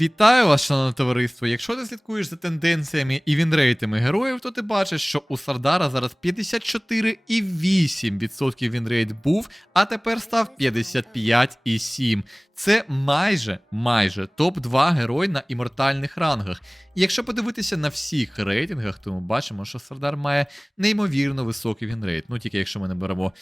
Вітаю вас, шановне товариство. Якщо ти слідкуєш за тенденціями і вінрейтами героїв, то ти бачиш, що у Сардара зараз 54,8% вінрейт був, а тепер став 55,7%. Це майже майже топ-2 герой на імортальних рангах. І якщо подивитися на всіх рейтингах, то ми бачимо, що Сардар має неймовірно високий вінрейт. Ну тільки якщо ми не беремо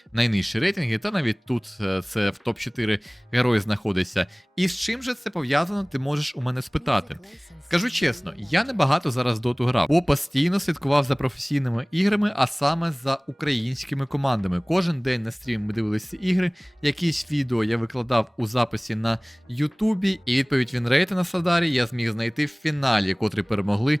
найнижчі рейтинги, та навіть тут е, це в топ-4 герої знаходиться. І з чим же це пов'язано, ти можеш у мене спитати. Скажу чесно, я небагато зараз доту грав, бо постійно слідкував за професійними іграми, а саме за українськими командами. Кожен день на стрімі ми дивилися ігри, якісь відео я викладав у записі на Ютубі, і відповідь Вінрейта на Садарі я зміг знайти в фіналі, котрий перемогли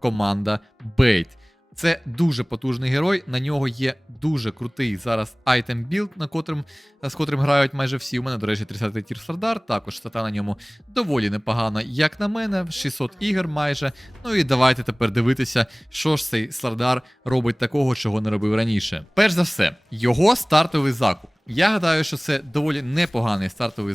команда Бейт. Це дуже потужний герой. На нього є дуже крутий зараз айтем білд, на котрим, з котрим грають майже всі. У мене, до речі, 30-й тір Сардар, також стата на ньому доволі непогана, як на мене, 600 ігор майже. Ну і давайте тепер дивитися, що ж цей Сардар робить такого, чого не робив раніше. Перш за все, його стартовий закуп. Я гадаю, що це доволі непоганий стартовий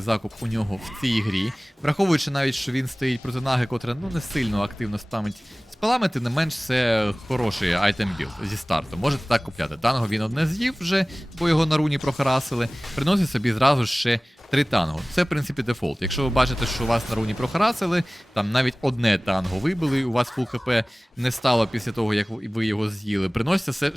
закуп у нього в цій грі, враховуючи навіть, що він стоїть проти наги, котра ну не сильно активно спамить спалами, тим не менш, це хороший айтем білд зі старту. Можете так купляти. Даного він одне з'їв вже, бо його на руні прохарасили. Приносить собі зразу ще три танго. Це, в принципі, дефолт. Якщо ви бачите, що вас на руні прохарасили, там навіть одне танго вибили, у вас фул хп не стало після того, як ви його з'їли. Приносите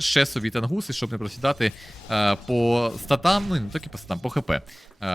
ще собі тангуси, щоб не просідати е, по статам, ну не тільки по статам, по хп. е,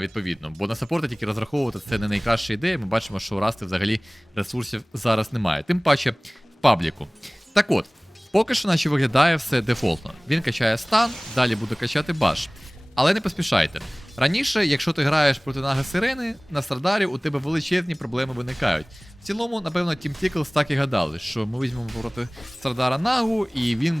відповідно. Бо на саппорта тільки розраховувати це не найкраща ідея. Ми бачимо, що у Расти взагалі ресурсів зараз немає. Тим паче в пабліку. Так от. Поки що наче виглядає все дефолтно. Він качає стан, далі буде качати баш. Але не поспішайте. Раніше, якщо ти граєш проти наги сирени, на Сардарі у тебе величезні проблеми виникають. В цілому, напевно, Тім Тіклс так і гадали, що ми візьмемо проти Сардара нагу, і він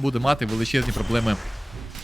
буде мати величезні проблеми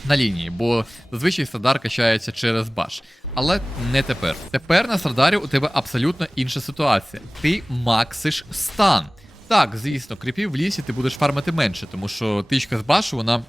на лінії, бо зазвичай Сардар качається через баш. Але не тепер. Тепер на Сардарі у тебе абсолютно інша ситуація. Ти максиш стан. Так, звісно, кріпів в лісі ти будеш фармити менше, тому що тичка з башу, вона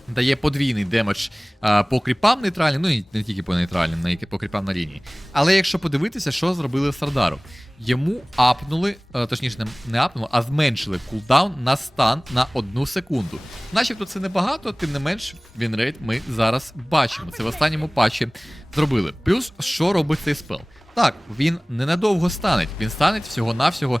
дає подвійний демедж а, по кріпам нейтральним, ну і не тільки по нейтральним, на по кріпам на лінії. Але якщо подивитися, що зробили Сардару, йому апнули, а, точніше, не, не апнули, а зменшили кулдаун на стан на одну секунду. Начебто це небагато, тим не менш, вінрейт ми зараз бачимо. Це в останньому патчі зробили. Плюс, що робить цей спел? Так, він ненадовго стане, він стане всього-навсього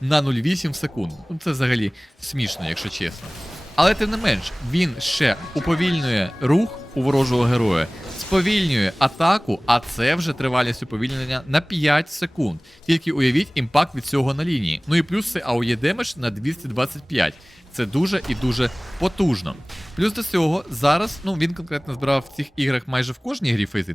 на 0,8 секунд. Ну це взагалі смішно, якщо чесно. Але тим не менш, він ще уповільнює рух у ворожого героя, сповільнює атаку, а це вже тривалість уповільнення на 5 секунд. Тільки уявіть імпакт від цього на лінії. Ну і плюс це AOE демедж на 225. Це дуже і дуже потужно. Плюс до цього, зараз, ну він конкретно збирав в цих іграх майже в кожній грі фейзи.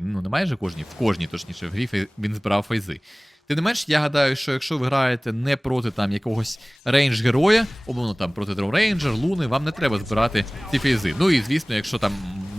Ну не майже кожній, в кожній, точніше, в грі фей- він збирав фейзи. Тим не менш, я гадаю, що якщо ви граєте не проти там якогось рейндж героя, умовно там проти дроурейнджер, Луни, вам не треба збирати ці фейзи. Ну і звісно, якщо там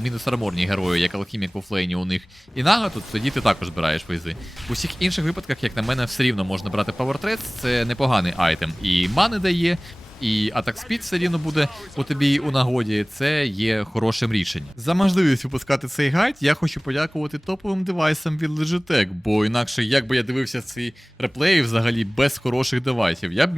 мінус арморні герої, як алхімік у флейні у них і нага, то тоді ти також збираєш фейзи. У всіх інших випадках, як на мене, все рівно можна брати Power Threads, це непоганий айтем. І мани дає, і атак спід все рівно буде у тобі у нагоді. Це є хорошим рішенням. За можливість випускати цей гайд, я хочу подякувати топовим девайсам від Logitech, бо інакше, як би я дивився ці реплеї взагалі без хороших девайсів, я б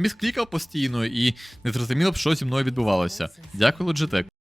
місклікав постійно і не зрозуміло б, що зі мною відбувалося. Дякую, Logitech.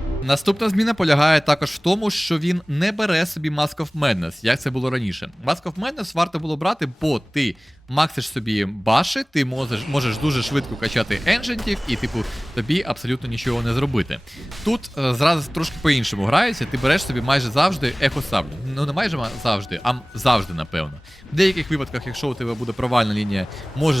Наступна зміна полягає також в тому, що він не бере собі Mask of Madness, як це було раніше. Mask of Madness варто було брати, бо ти максиш собі баши, ти можеш, можеш дуже швидко качати енджентів, і, типу, тобі абсолютно нічого не зробити. Тут е, зразу трошки по-іншому грається, ти береш собі майже завжди ехосаблю. Ну не майже завжди, а завжди, напевно. В деяких випадках, якщо у тебе буде провальна лінія, можеш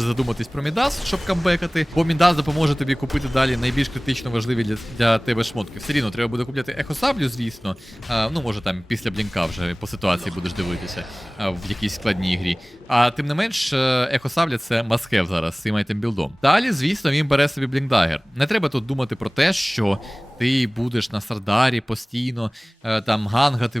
задуматись про Мідас, щоб камбекати, бо Мідас допоможе тобі купити далі найбільш критично важливі для, для тебе шмотки. Все рівно треба буде купляти ехосаблю, звісно. А, ну, може там після блінка вже по ситуації будеш дивитися а, в якійсь складній грі. А тим не менш, ехосабля це маскев зараз з цим айтем білдом. Далі, звісно, він бере собі блінкдагер. Не треба тут думати про те, що ти будеш на Сардарі постійно е, там гангати,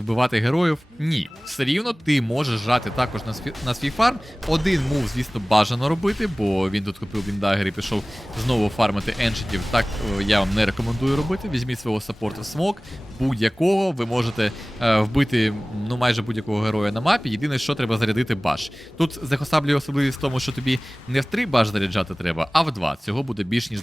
вбивати героїв. Ні, все рівно ти можеш жати також на, свій, на свій фарм. Один мув, звісно, бажано робити, бо він тут купив бліндагер і пішов знову фармити еншитів. Так е, я вам не рекомендую робити. Візьміть свого саппорта смок, будь-якого. Ви можете е, вбити ну майже будь-якого героя на мапі. Єдине, що треба зарядити баш. Тут з ехосаблею особливість в тому, що тобі не в 3 баш заряджати треба, а в 2. Цього буде більш ніж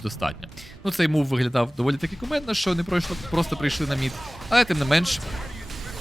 достатньо. Ну, цей мув виглядав доволі таки кумедно, що не пройшло, просто прийшли на мід. Але тим не менш,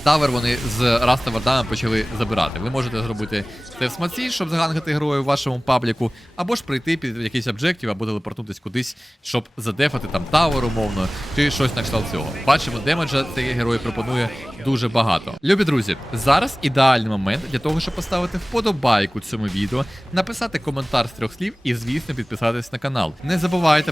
тавер вони з Раста Вардами почали забирати. Ви можете зробити це в смаці, щоб загангати героїв в вашому пабліку, або ж прийти під якийсь об'єктив, або телепортнутись кудись, щоб задефати там тавер умовно, чи щось на кшталт цього. Бачимо, демеджа цей герой пропонує дуже багато. Любі друзі, зараз ідеальний момент для того, щоб поставити вподобайку цьому відео, написати коментар з трьох слів і, звісно, підписатись на канал. Не забувайте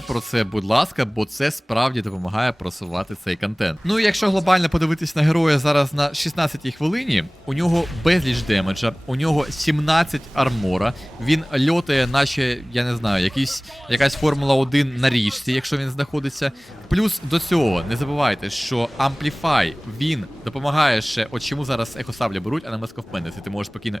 про це, будь ласка, бо це справді допомагає просувати цей контент. Ну і якщо глобально подивитись на героя зараз на 16-й хвилині, у нього безліч демеджа, у нього 17 армора. Він льотає, наче я не знаю, якийсь якась Формула 1 на річці, якщо він знаходиться. Плюс до цього не забувайте, що Amplify, він допомагає ще, от чому зараз екосабля беруть, а не of ти можеш спокійно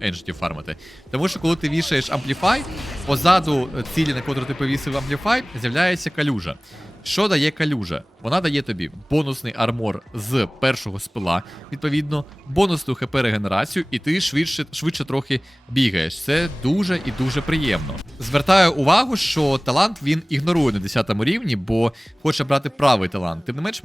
енджетів фармити. Тому що коли ти вішаєш Amplify, позаду цілі, на котру ти повісив Amplify, з'являється калюжа. Що дає калюжа? Вона дає тобі бонусний армор з першого спила, відповідно, бонусну хп регенерацію, і ти швидше, швидше трохи бігаєш. Це дуже і дуже приємно. Звертаю увагу, що талант він ігнорує на 10 рівні, бо хоче брати правий талант. Тим не менш,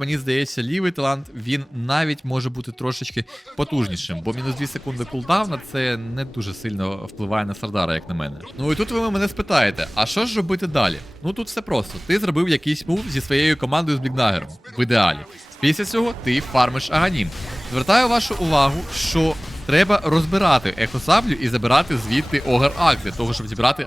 мені здається, лівий талант він навіть може бути трошечки потужнішим, бо мінус 2 секунди кулдауна це не дуже сильно впливає на Сардара, як на мене. Ну і тут ви мене спитаєте, а що ж робити далі? Ну тут все просто. Ти зробив якийсь мув зі своєю командою з Блікнагером. В ідеалі. Після цього ти фармиш Аганім. Звертаю вашу увагу, що треба розбирати ехосаблю і забирати звідти Огар Ак для того, щоб зібрати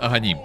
Аганім.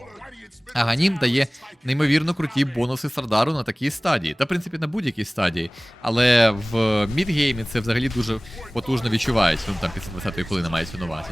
Аганім дає неймовірно круті бонуси Сардару на такій стадії, та в принципі на будь-якій стадії. Але в мідгеймі це взагалі дуже потужно відчувається. Ну там після 20-ї хвилини мається на увазі.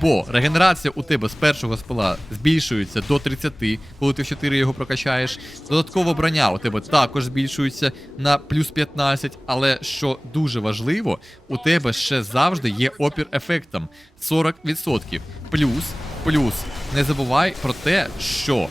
Бо регенерація у тебе з першого спила збільшується до 30, коли ти в 4 його прокачаєш. Додатково броня у тебе також збільшується на плюс 15, але що дуже важливо, у тебе ще завжди є опір ефектом 40%. Плюс, плюс, не забувай про те, що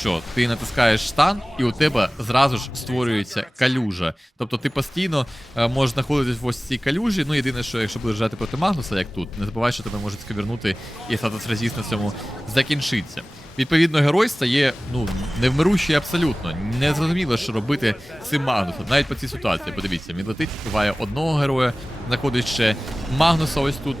що ти натискаєш стан, і у тебе зразу ж створюється калюжа. Тобто ти постійно е, можеш знаходитись в ось цій калюжі. Ну єдине, що якщо будеш жати проти Магнуса, як тут, не забувай, що тебе можуть сковірнути, і статус резіст на цьому закінчиться. Відповідно, герой стає ну невмирущий абсолютно. Не зрозуміло, що робити цим Магнусом. Навіть по цій ситуації. Подивіться, він летить, вбиває одного героя, знаходить ще Магнуса ось тут,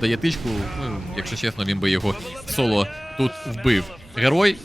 дає тичку. Ну, якщо чесно, він би його соло тут вбив. Герой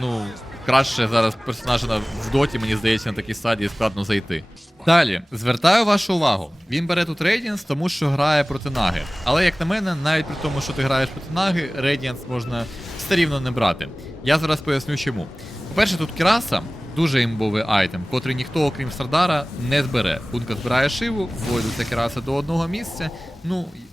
ну, краще зараз персонажа в доті, мені здається, на такій стадії складно зайти. Далі, звертаю вашу увагу. Він бере тут Radiance, тому що грає проти наги. Але як на мене, навіть при тому, що ти граєш проти наги, Radiance можна все рівно не брати. Я зараз поясню чому. По-перше, тут Кіраса дуже імбовий айтем, котрий ніхто, окрім Сардара, не збере. Пунка збирає шиву, вводиться Кіраса до одного місця. Ну,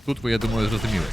тут ви, я думаю, зрозуміли.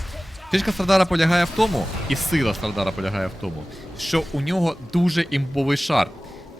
Фішка Стардара полягає в тому, і сила Стардара полягає в тому, що у нього дуже імбовий шар.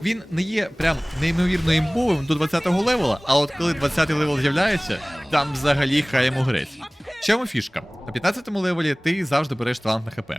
Він не є прям неймовірно імбовим до 20-го левела, а от коли 20-й левел з'являється, там взагалі хай йому грець. Чому фішка? На 15-му левелі ти завжди береш талант на ХП.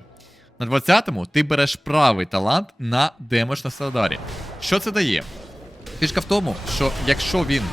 На 20-му ти береш правий талант на демедж на Стардарі. Що це дає? Фішка в тому, що якщо він.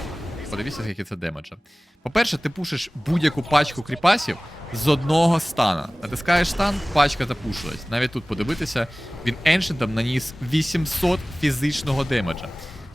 Подивіться, скільки це демеджа. По-перше, ти пушиш будь-яку пачку кріпасів з одного стана. Натискаєш стан, пачка запушилась. Навіть тут подивитися, він еншентом наніс 800 фізичного демеджа.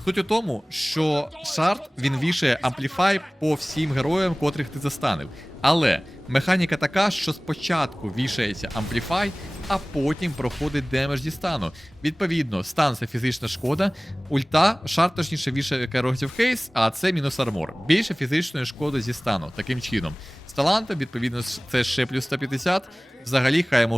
Суть у тому, що шарт він вішає ампліфай по всім героям, котрих ти застанив. Але механіка така, що спочатку вішається ампліфай, а потім проходить демедж зі стану. Відповідно, стан це фізична шкода, ульта, шарт точніше вішає Керогтів Хейс, а це мінус армор. Більше фізичної шкоди зі стану, таким чином. З талантом, відповідно, це ще плюс 150, взагалі хай йому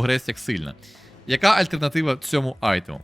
гресть як сильна. Яка альтернатива цьому айтему?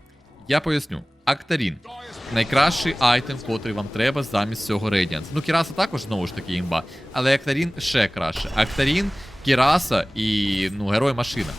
Я поясню. Актарін. Найкращий айтем, котрий вам треба замість цього Radiance. Ну, Кіраса також знову ж таки імба, але Актарін ще краще. Актарін, Кіраса і ну, герой машина.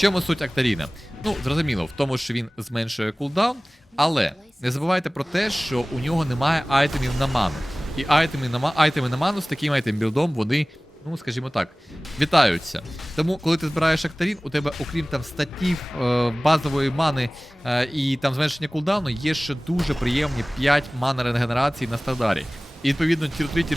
Чому суть Актаріна? Ну, зрозуміло, в тому, що він зменшує кулдаун, але не забувайте про те, що у нього немає айтемів на ману. І айтеми на, айтеми на ману з таким айтем білдом вони, ну скажімо так, вітаються. Тому, коли ти збираєш актарін, у тебе, окрім там статів, е, базової мани е, і там зменшення кулдауну, є ще дуже приємні 5 мана регенерації на Стардарі. І відповідно ті 3 ті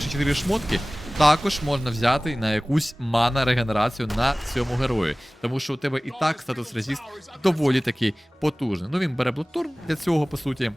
4 шмотки також можна взяти на якусь мана регенерацію на цьому герої. Тому що у тебе і так статус резіст доволі таки потужний. Ну він бере блоттур для цього, по суті.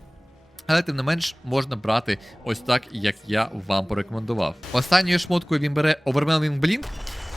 Але тим не менш можна брати ось так, як я вам порекомендував. Останньою шмоткою він бере Overwhelming Blink,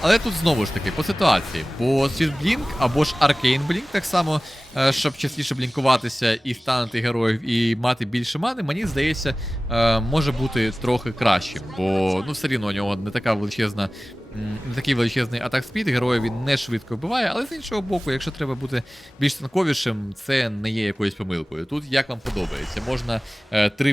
але тут знову ж таки по ситуації. Бо світ Блінк або ж Аркейн Блінк, так само, е, щоб частіше блінкуватися і станути героїв, і мати більше мани, мені здається, е, може бути трохи кращим. Бо ну все рівно у нього не така величезна. Не такий величезний атак спід, героя він не швидко вбиває, але з іншого боку, якщо треба бути більш танковішим, це не є якоюсь помилкою. Тут як вам подобається. Можна е, три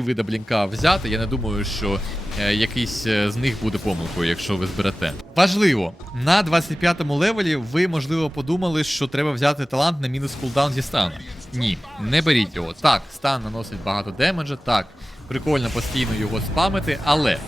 вида блінка взяти. Я не думаю, що е, якийсь е, з них буде помилкою, якщо ви зберете. Важливо, на 25-му левелі ви, можливо, подумали, що треба взяти талант на мінус кулдаун зі стану. Ні, не беріть його. Так, стан наносить багато демеджа, так, прикольно постійно його спамити, але.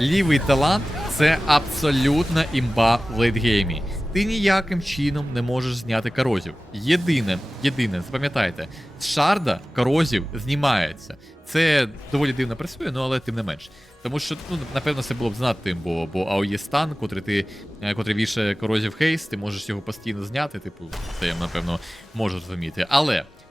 Лівий талант це абсолютна імба в лейтгеймі. Ти ніяким чином не можеш зняти корозів. Єдине, єдине, запам'ятайте, з шарда корозів знімається. Це доволі дивно працює, ну але тим не менш. Тому що, ну, напевно, це було б знати, бо, бо AOE стан, котрий ти, е, котрий вішає корозів хейс, ти можеш його постійно зняти, типу, це я, напевно, можу зрозуміти. Але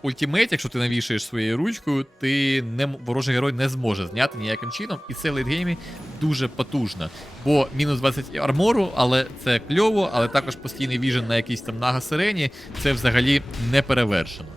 ультимейт, якщо ти навішаєш своєю ручкою, ти не ворожий герой не зможе зняти ніяким чином, і це лейтгеймі дуже потужно. Бо мінус 20 армору, але це кльово, але також постійний віжен на якійсь там нага сирені, це взагалі не перевершено.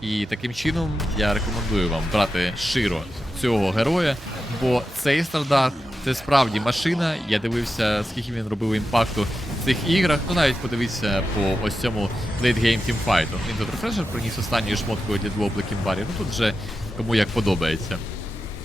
І таким чином я рекомендую вам брати широ цього героя, бо цей стардар це справді машина. Я дивився, скільки він робив імпакту в цих іграх. Ну навіть подивіться по ось цьому Game Teamfight. Він тут рефрешер приніс останньою шмоткою для двох Black Ну тут вже кому як подобається.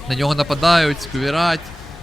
На нього нападають, сповірать.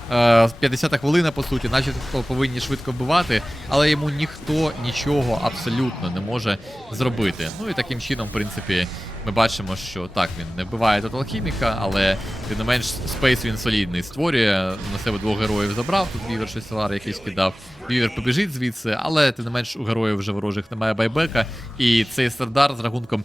50 хвилина, по суті, начебто повинні швидко вбивати, але йому ніхто нічого абсолютно не може зробити. Ну і таким чином, в принципі, ми бачимо, що так, він не вбиває тут алхіміка, але тим не менш спейс він солідний створює. На себе двох героїв забрав. Тут вівер щось Солар якийсь кидав. Вівер побіжить звідси, але тим не менш у героїв вже ворожих немає байбека. І цей стардар з рахунком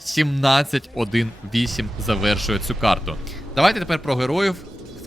17-1-8 завершує цю карту. Давайте тепер про героїв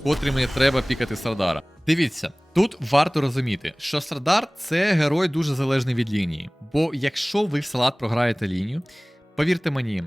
котрими треба пікати Сардара. Дивіться, тут варто розуміти, що Сардар це герой дуже залежний від лінії. Бо якщо ви в салат програєте лінію, повірте мені,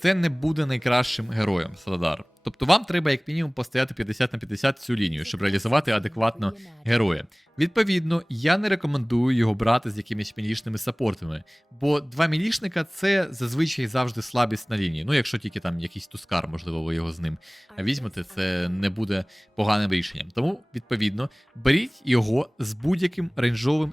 це не буде найкращим героєм Сардар. Тобто вам треба як мінімум постояти 50 на 50 цю лінію, щоб реалізувати адекватно героя. Відповідно, я не рекомендую його брати з якимись мілішними саппортами, бо два мілішника це зазвичай завжди слабість на лінії. Ну, якщо тільки там якийсь тускар, можливо, ви його з ним візьмете, це не буде поганим рішенням. Тому, відповідно, беріть його з будь-яким рейнджовим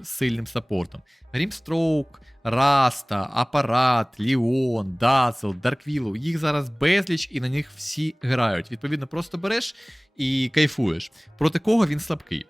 сильним саппортом. Грімстроук, Раста, Апарат, Ліон, Дацел, Дарквілу. Їх зараз безліч і на них всі грають. Відповідно, просто береш і кайфуєш. Проти кого він слабкий.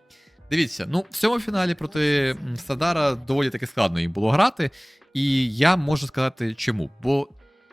Дивіться, ну в цьому фіналі проти Садара доволі таки складно їм було грати, і я можу сказати чому. Бо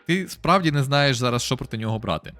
ти справді не знаєш зараз, що проти нього брати.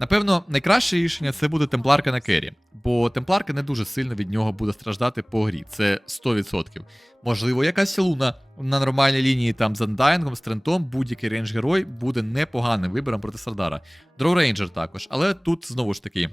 Напевно, найкраще рішення це буде темпларка на кері, бо темпларка не дуже сильно від нього буде страждати по грі, це 100%. Можливо, якась луна на нормальній лінії там з андайнгом, з трентом, будь-який рейндж герой буде непоганим вибором проти Сардара. Дроу рейнджер також, але тут знову ж таки.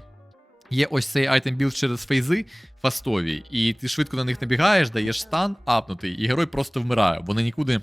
Є ось цей айтем білд через фейзи фастові, і ти швидко на них набігаєш, даєш стан апнутий, і герой просто вмирає. Вони нікуди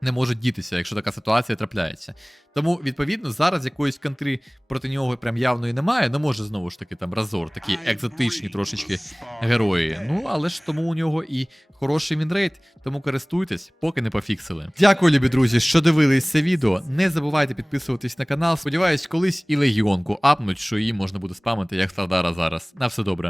не можуть дітися, якщо така ситуація трапляється. Тому, відповідно, зараз якоїсь контри проти нього прям явної немає. Ну, може, знову ж таки, там Разор, такі екзотичні трошечки герої. Ну, але ж тому у нього і хороший мінрейт, тому користуйтесь, поки не пофіксили. Дякую, любі друзі, що дивились це відео. Не забувайте підписуватись на канал. Сподіваюсь, колись і легіонку апнуть, що її можна буде спамити як Сардара зараз. На все добре.